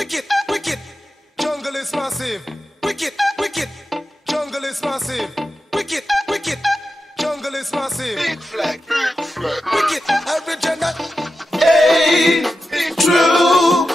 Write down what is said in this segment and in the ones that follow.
wicked, wicked. Jungle is massive. Wicked, wicked. Jungle is massive. Wicked, wicked. Jungle is massive. Big flag, big flag. Wicked, original. Hey, true.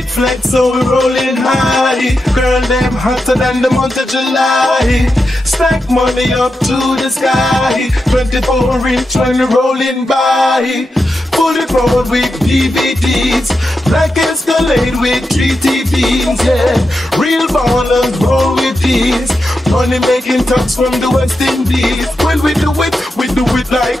Flex, so we're rolling high. Girl, them hotter than the month of July. Stack money up to the sky. 24 inch when we're rolling by. Fully powered with DVDs. Black Escalade with three TVs, yeah. Real ballers roll with these. Money making talks from the West Indies. When we do it, we do it like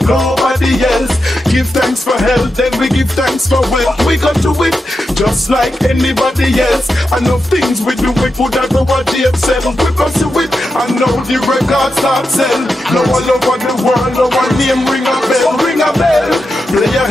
nobody else. Give thanks for health, then we give thanks for wealth. We got to it just like anybody else. I know things we do it would have nobody upset. We pursue it, I know the records start sell. No one over the world, no one name ring a bell, ring a bell. Play your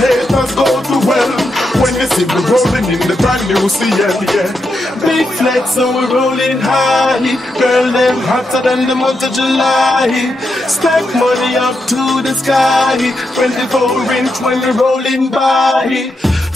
Me rolling in the brand new CL, yeah. Big flex, so we're rolling high. Girl, them hotter than the month of July. Stack money up to the sky. 24 inch when we're rolling by.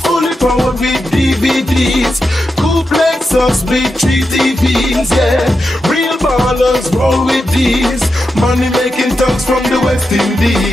Fully powered with DVDs. Cool Lexus with three TVs, yeah. Real ballers roll with these. Money making talks from the West Indies.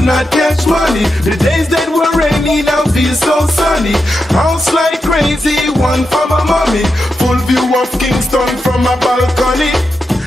I'm not cash money. The days that were rainy now feel so sunny. House like crazy, one for my mommy. Full view of Kingston from my balcony.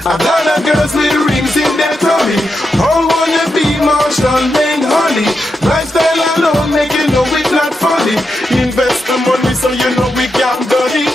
Atlanta girls with rings in their tummy. All wanna be Marshall Lane honey. Lifestyle alone make you know it's not funny. Invest the money so you know we got money.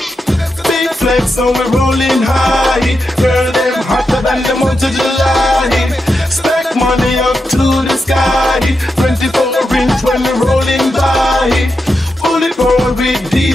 Big flex so we're rolling high. Girl, them hotter than the month of July. Stack money up to the sky.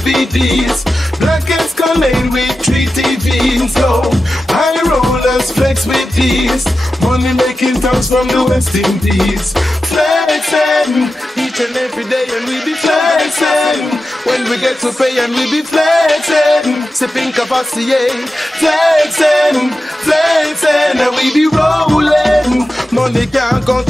DVDs. Black Escalade with three TVs. So high rollers flex with these. Money making talks from the West Indies. Flexing each and every day, and we be flexing. When we get to pay, and we be flexing. Sipping Courvoisier. Flexing, flexing, and we be rolling. Money can't count,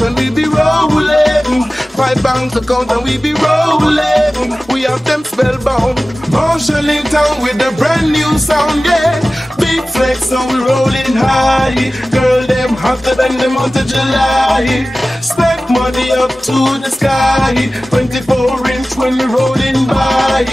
and we be rolling. Five bank account, and we be rolling. We have them spellbound. In town with a brand new sound, yeah. Big flex, so we rolling high. Girl, them hotter than the month of July. Stack money up to the sky. 24 inch when we rolling by.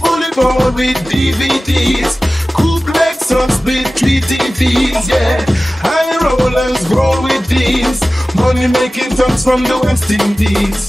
Fully powered with DVDs. Coupe Lexus with three TVs, yeah. High rollers roll with these. Money making talks from the West Indies.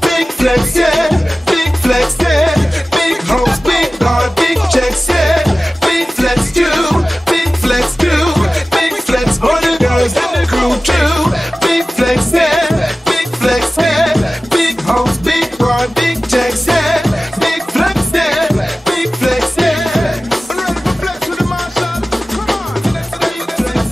Big flex, yeah. Big flex, yeah. Big house, big car, big checks, yeah. Big flex, too. Big flex, too. Big flex, all the girls and the crew,